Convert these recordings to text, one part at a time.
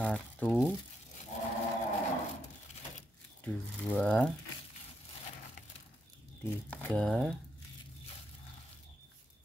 satu. Dua. Tiga.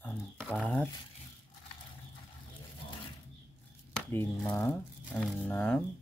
Empat. Lima. Enam.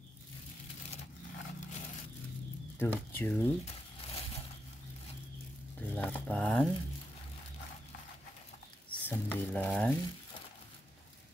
Tujuh. Delapan. Sembilan.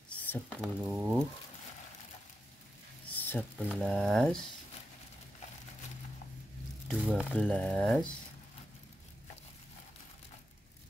Sepuluh sebelas dua belas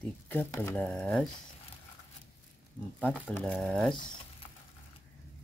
tiga belas empat belas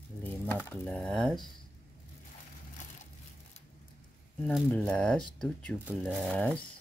lima belas enam belas tujuh belas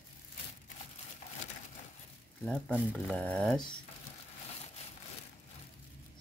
delapan belas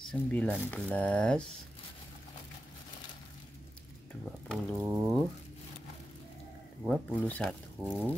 sembilan belas dua puluh dua puluh satu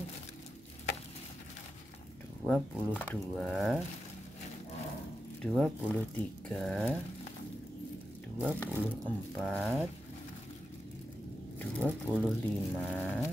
dua puluh dua dua puluh tiga dua puluh empat dua puluh lima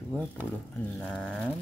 dua puluh enam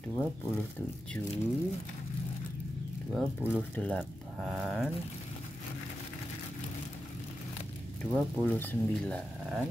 dua puluh tujuh dua puluh delapan dua puluh sembilan.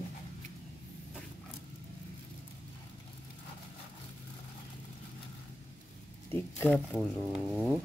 Tiga puluh.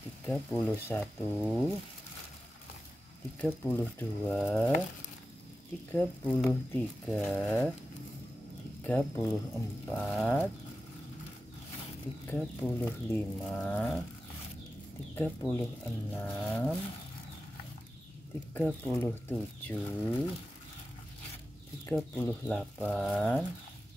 Tiga puluh 36 37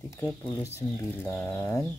38 39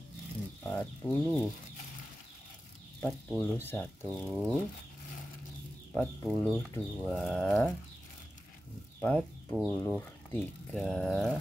40 41 42 43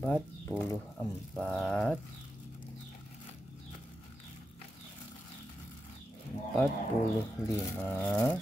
44 empat puluh lima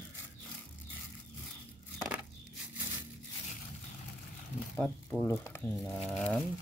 empat puluh enam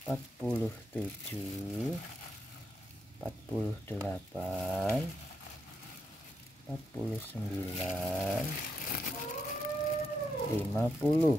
empat puluh tujuh empat puluh delapan empat puluh sembilan lima puluh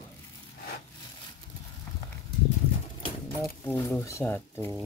lima puluh satu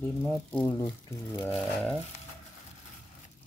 lima puluh dua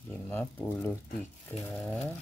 lima puluh tiga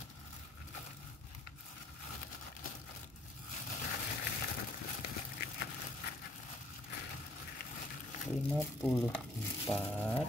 lima puluh empat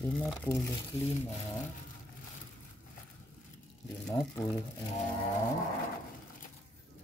lima puluh lima lima puluh enam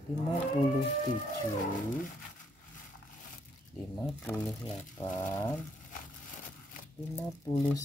lima puluh tujuh lima puluh delapan lima puluh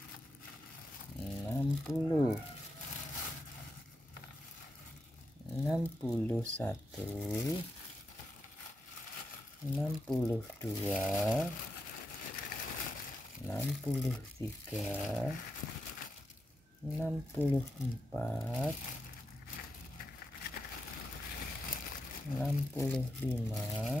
sembilan enam puluh enam puluh satu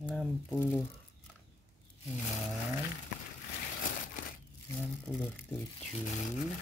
enam puluh dua enam puluh tiga enam puluh empat enam puluh lima. enam puluh enam enam puluh tujuh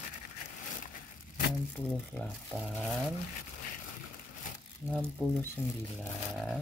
enam puluh delapan enam puluh sembilan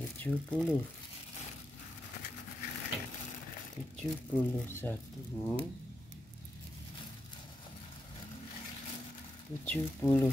tujuh puluh tujuh puluh satu 72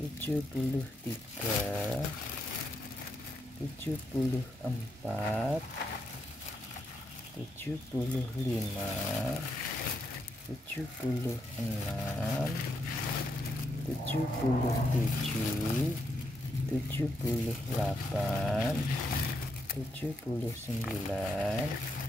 73 74 75 76 77 78 79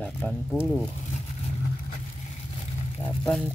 80 81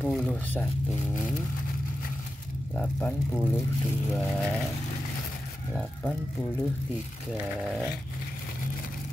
82 83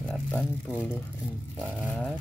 84 85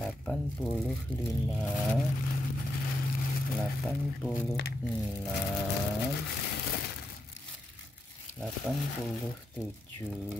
86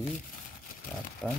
87 delapan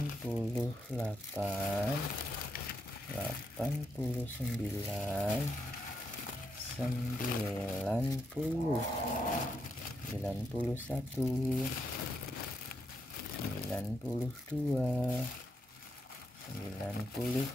puluh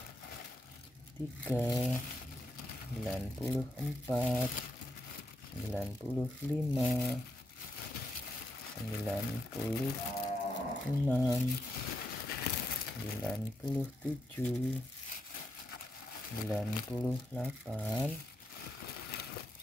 tiga delapan puluh empat delapan puluh lima delapan puluh enam delapan puluh tujuh delapan puluh delapan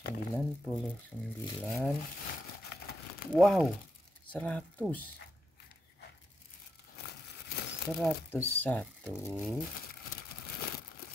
delapan puluh sembilan sembilan puluh sembilan puluh satu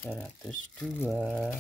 sembilan puluh dua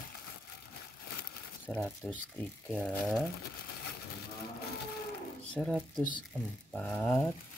sembilan puluh tiga sembilan puluh empat sembilan puluh lima sembilan puluh enam sembilan puluh tujuh sembilan puluh delapan sembilan puluh sembilan wow seratus seratus satu seratus dua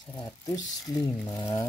seratus tiga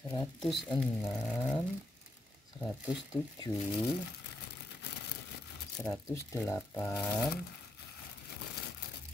seratus empat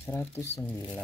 seratus lima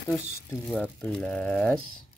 seratus enam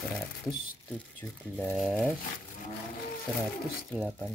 seratus tujuh seratus delapan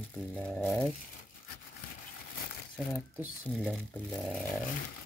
seratus sembilan seratus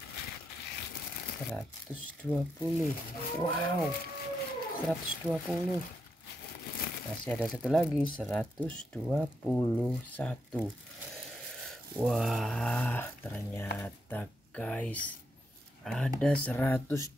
sepuluh seratus sebelas seratus dua belas seratus tiga belas seratus empat belas seratus lima belas seratus enam belas seratus tujuh belas seratus delapan belas seratus sembilan belas seratus dua puluh. Wow seratus dua puluh. Masih ada satu lagi 121 wah ternyata guys ada 121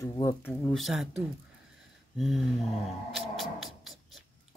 hmm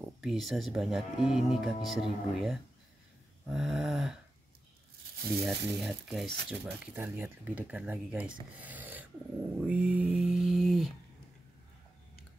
kok bisa sebanyak ini kaki seribu ya? Wah lihat-lihat guys. Coba kita lihat lebih dekat lagi guys wih.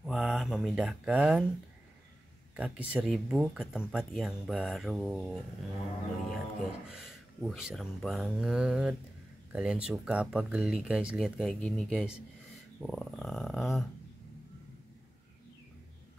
Wah memindahkan kaki seribu ke tempat yang baru. Hmm, lihat guys. Uh serem banget. Kalian suka apa geli guys? Lihat kayak gini guys. Wah.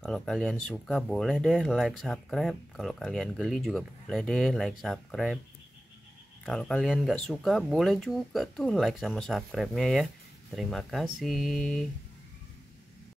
Kalau kalian suka boleh deh like subscribe. Kalau kalian geli juga boleh deh like subscribe. Kalau kalian nggak suka boleh juga tuh like sama subscribe nya ya terima kasih